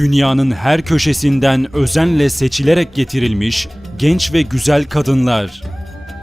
Dünyanın her köşesinden özenle seçilerek getirilmiş genç ve güzel kadınlar.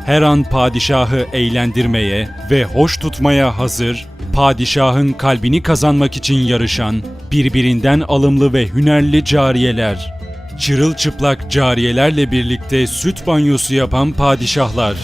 Her an padişahı eğlendirmeye ve hoş tutmaya hazır, padişahın kalbini kazanmak için yarışan, birbirinden alımlı ve hünerli cariyeler. Çırılçıplak cariyelerle birlikte süt banyosu yapan padişahlar.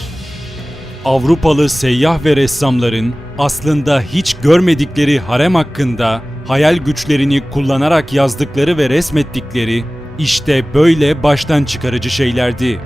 Avrupalı seyyah ve ressamların aslında hiç görmedikleri harem hakkında hayal güçlerini kullanarak yazdıkları ve resmettikleri işte böyle baştan çıkarıcı şeylerdi.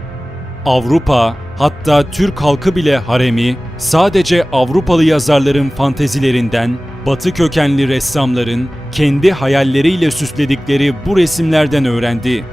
Avrupa, hatta Türk halkı bile haremi sadece Avrupalı yazarların fantezilerinden, Batı kökenli ressamların kendi hayalleriyle süsledikleri bu resimlerden öğrendi.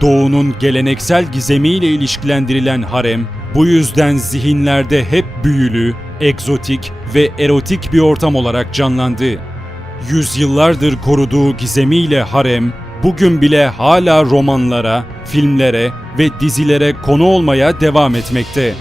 Doğu'nun geleneksel gizemiyle ilişkilendirilen harem, bu yüzden zihinlerde hep büyülü, egzotik ve erotik bir ortam olarak canlandı. Yüzyıllardır koruduğu gizemiyle harem, bugün bile hala romanlara, filmlere ve dizilere konu olmaya devam etmekte.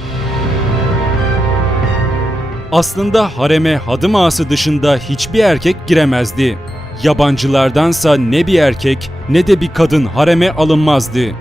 Aslında hareme hadım ağası dışında hiçbir erkek giremezdi. Yabancılardansa ne bir erkek ne de bir kadın hareme alınmazdı.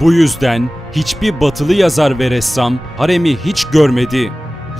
Bu yüzden hiçbir batılı yazar ve ressam haremi hiç görmedi.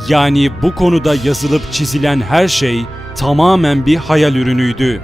Yani bu konuda yazılıp çizilen her şey tamamen bir hayal ürünüydü.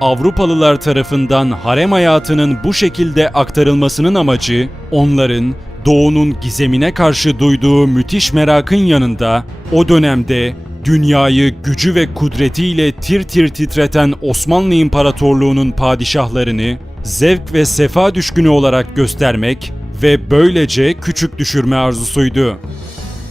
Avrupalılar tarafından harem hayatının bu şekilde aktarılmasının amacı onların doğunun gizemine karşı duyduğu müthiş merakın yanında o dönemde dünyayı gücü ve kudretiyle tir tir titreten Osmanlı İmparatorluğu'nun padişahlarını zevk ve sefa düşkünü olarak göstermek ve böylece küçük düşürme arzusuydu.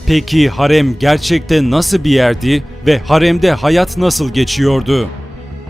Peki harem gerçekte nasıl bir yerdi ve haremde hayat nasıl geçiyordu?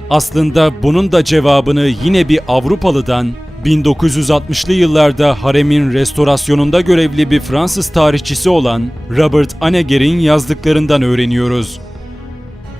Aslında bunun da cevabını yine bir Avrupalıdan 1960'lı yıllarda haremin restorasyonunda görevli bir Fransız tarihçisi olan Robert Anneger'in yazdıklarından öğreniyoruz.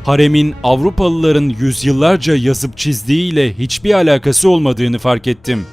Haremin Avrupalıların yüzyıllarca yazıp çizdiğiyle hiçbir alakası olmadığını fark ettim.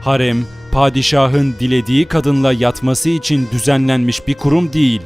Harem, padişahın dilediği kadınla yatması için düzenlenmiş bir kurum değil.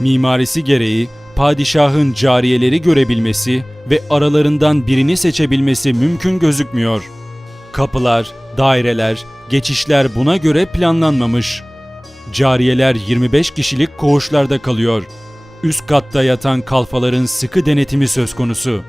Mimarisi gereği padişahın cariyeleri görebilmesi ve aralarından birini seçebilmesi mümkün gözükmüyor. Kapılar, daireler, geçişler buna göre planlanmamış. Cariyeler 25 kişilik koğuşlarda kalıyor. Üst katta yatan kalfaların sıkı denetimi söz konusu.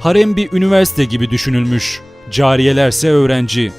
Harem bir üniversite gibi düşünülmüş. Cariyelerse öğrenci.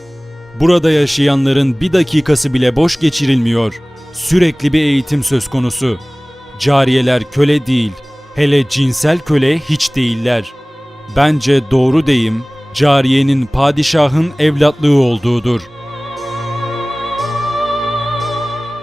Burada yaşayanların bir dakikası bile boş geçirilmiyor. Sürekli bir eğitim söz konusu. Cariyeler köle değil, hele cinsel köle hiç değiller. Bence doğru deyim, cariyenin padişahın evlatlığı olduğudur.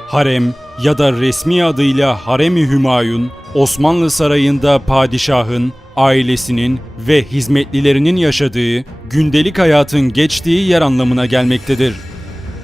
Harem ya da resmi adıyla Harem-i Hümayun, Osmanlı Sarayı'nda padişahın, ailesinin ve hizmetlilerinin yaşadığı, gündelik hayatın geçtiği yer anlamına gelmektedir.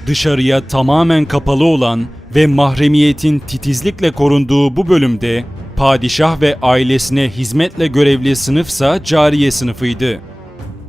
Dışarıya tamamen kapalı olan ve mahremiyetin titizlikle korunduğu bu bölümde padişah ve ailesine hizmetle görevli sınıfsa cariye sınıfıydı.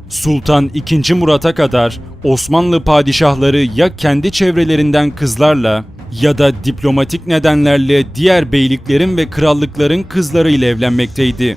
Sultan II. Murat'a kadar Osmanlı padişahları ya kendi çevrelerinden kızlarla ya da diplomatik nedenlerle diğer beyliklerin ve krallıkların kızlarıyla evlenmekteydi.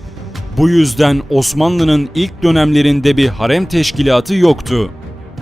Bu yüzden Osmanlı'nın ilk dönemlerinde bir harem teşkilatı yoktu.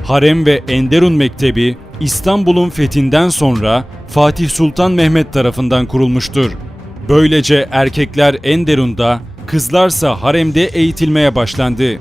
Harem ve Enderun Mektebi İstanbul'un fethinden sonra Fatih Sultan Mehmet tarafından kurulmuştur. Böylece erkekler Enderun'da, kızlarsa haremde eğitilmeye başlandı.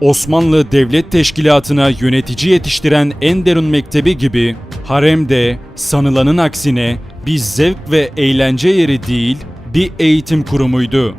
Osmanlı Devlet Teşkilatı'na yönetici yetiştiren Enderun Mektebi gibi haremde sanılanın aksine bir zevk ve eğlence yeri değil, bir eğitim kurumuydu.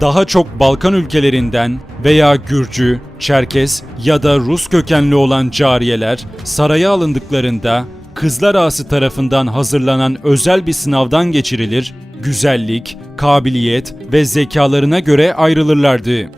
Daha çok Balkan ülkelerinden veya Gürcü, Çerkes ya da Rus kökenli olan cariyeler saraya alındıklarında kızlar ağası tarafından hazırlanan özel bir sınavdan geçirilir, güzellik, kabiliyet ve zekalarına göre ayrılırlardı.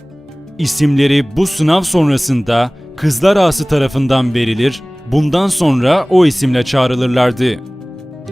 İsimleri bu sınav sonrasında kızlar ağası tarafından verilir, bundan sonra o isimle çağrılırlardı.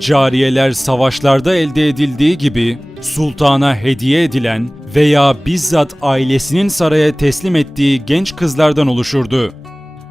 Cariyeler savaşlarda elde edildiği gibi sultana hediye edilen veya bizzat ailesinin saraya teslim ettiği genç kızlardan oluşurdu.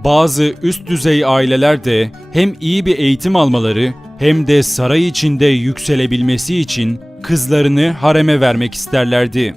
Bazı üst düzey aileler de hem iyi bir eğitim almaları hem de saray içinde yükselebilmesi için kızlarını hareme vermek isterlerdi.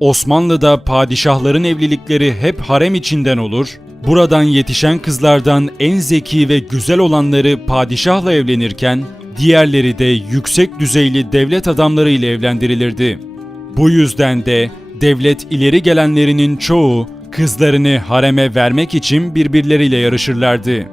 Osmanlı'da padişahların evlilikleri hep harem içinden olur, buradan yetişen kızlardan en zeki ve güzel olanları padişahla evlenirken, diğerleri de yüksek düzeyli devlet adamları ile evlendirilirdi. Bu yüzden de devlet ileri gelenlerinin çoğu kızlarını hareme vermek için birbirleriyle yarışırlardı.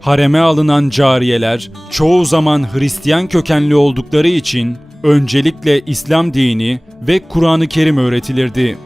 Hareme alınan cariyeler çoğu zaman Hristiyan kökenli oldukları için öncelikle İslam dini ve Kur'an-ı Kerim öğretilirdi.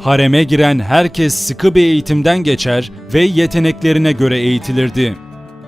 Hareme giren herkes sıkı bir eğitimden geçer ve yeteneklerine göre eğitilirdi.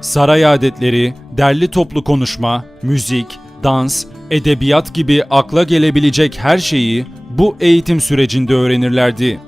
Saray adetleri, derli toplu konuşma, müzik, dans, edebiyat gibi akla gelebilecek her şeyi bu eğitim sürecinde öğrenirlerdi.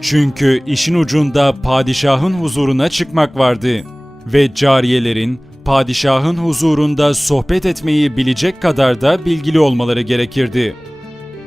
Çünkü işin ucunda padişahın huzuruna çıkmak vardı ve cariyelerin padişahın huzurunda sohbet etmeyi bilecek kadar da bilgili olmaları gerekirdi.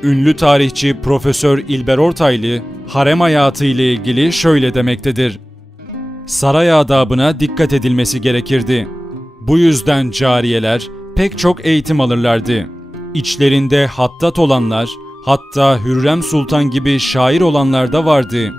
Ünlü tarihçi Profesör İlber Ortaylı harem hayatı ile ilgili şöyle demektedir. Saray adabına dikkat edilmesi gerekirdi. Bu yüzden cariyeler pek çok eğitim alırlardı. İçlerinde hattat olanlar, hatta Hürrem Sultan gibi şair olanlar da vardı.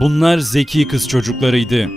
Bunlar zeki kız çocuklarıydı.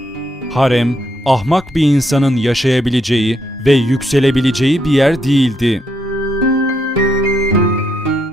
Harem, ahmak bir insanın yaşayabileceği ve yükselebileceği bir yer değildi.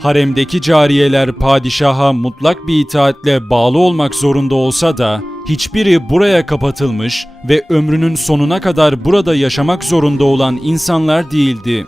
Haremdeki cariyeler padişaha mutlak bir itaatle bağlı olmak zorunda olsa da hiçbiri buraya kapatılmış ve ömrünün sonuna kadar burada yaşamak zorunda olan insanlar değildi.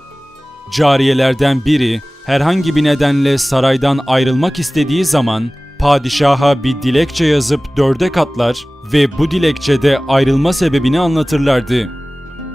Cariyelerden biri herhangi bir nedenle saraydan ayrılmak istediği zaman padişaha bir dilekçe yazıp dörde katlar ve bu dilekçede ayrılma sebebini anlatırlardı.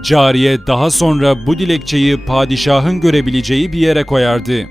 Cariye daha sonra bu dilekçeyi padişahın görebileceği bir yere koyardı.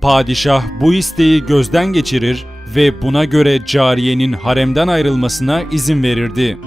Padişah bu isteği gözden geçirir ve buna göre cariyenin haremden ayrılmasına izin verirdi.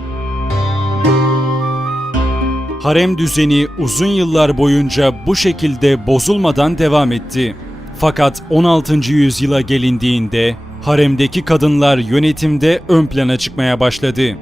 Harem düzeni uzun yıllar boyunca bu şekilde bozulmadan devam etti. Fakat 16. yüzyıla gelindiğinde haremdeki kadınlar yönetimde ön plana çıkmaya başladı.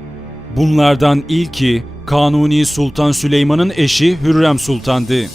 Bunlardan ilki Kanuni Sultan Süleyman'ın eşi Hürrem Sultan'dı.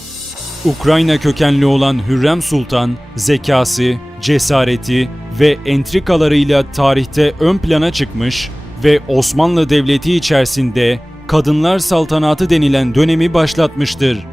Ukrayna kökenli olan Hürrem Sultan, zekası, cesareti ve entrikalarıyla tarihte ön plana çıkmış ve Osmanlı Devleti içerisinde kadınlar saltanatı denilen dönemi başlatmıştır.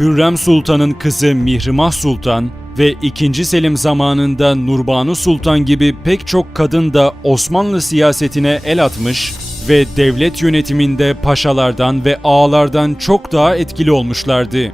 Hürrem Sultan'ın kızı Mihrimah Sultan ve 2. Selim zamanında Nurbanu Sultan gibi pek çok kadın da Osmanlı siyasetine el atmış ve devlet yönetiminde paşalardan ve ağalardan çok daha etkili olmuşlardı.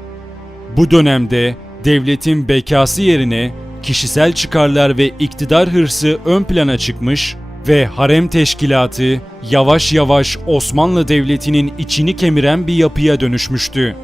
Bu dönemde devletin bekası yerine kişisel çıkarlar ve iktidar hırsı ön plana çıkmış ve harem teşkilatı yavaş yavaş Osmanlı Devleti'nin içini kemiren bir yapıya dönüşmüştü.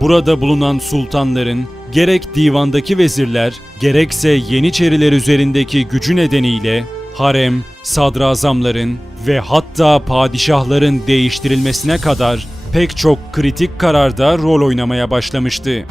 Burada bulunan sultanların gerek divandaki vezirler gerekse Yeniçeriler üzerindeki gücü nedeniyle harem, sadrazamların ve hatta padişahların değiştirilmesine kadar pek çok kritik kararda rol oynamaya başlamıştı.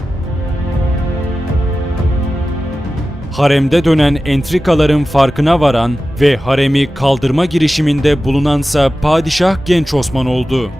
Haremde dönen entrikaların farkına varan ve haremi kaldırma girişiminde bulunansa padişah Genç Osman oldu.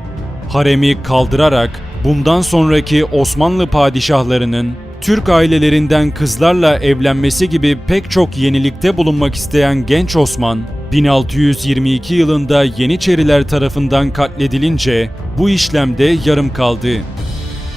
Haremi kaldırarak bundan sonraki Osmanlı padişahlarının Türk ailelerinden kızlarla evlenmesi gibi pek çok yenilikte bulunmak isteyen Genç Osman, 1622 yılında Yeniçeriler tarafından katledilince bu işlemde yarım kaldı.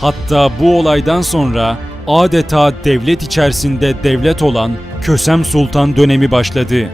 Hatta bu olaydan sonra adeta devlet içerisinde devlet olan Kösem Sultan dönemi başladı.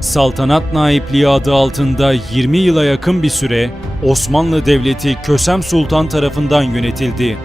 Saltanat naipliği adı altında 20 yıla yakın bir süre Osmanlı Devleti Kösem Sultan tarafından yönetildi.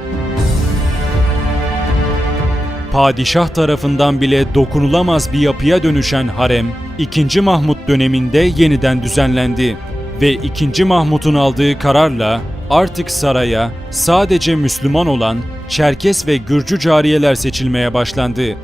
Padişah tarafından bile dokunulamaz bir yapıya dönüşen harem, 2. Mahmut döneminde yeniden düzenlendi ve 2. Mahmut'un aldığı kararla artık saraya sadece Müslüman olan Çerkes ve Gürcü cariyeler seçilmeye başlandı.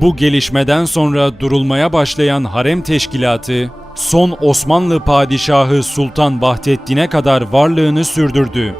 Bu gelişmeden sonra durulmaya başlayan harem teşkilatı son Osmanlı padişahı Sultan Vahdettin'e kadar varlığını sürdürdü.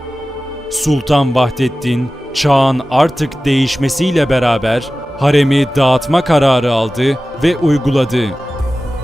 Sultan Vahdettin çağın artık değişmesiyle beraber haremi dağıtma kararı aldı ve uyguladı.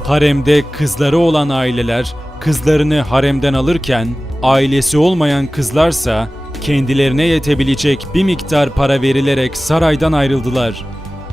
Haremde kızları olan aileler kızlarını haremden alırken ailesi olmayan kızlarsa kendilerine yetebilecek bir miktar para verilerek saraydan ayrıldılar.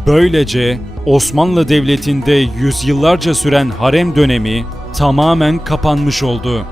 Böylece Osmanlı Devleti'nde yüzyıllarca süren harem dönemi tamamen kapanmış oldu.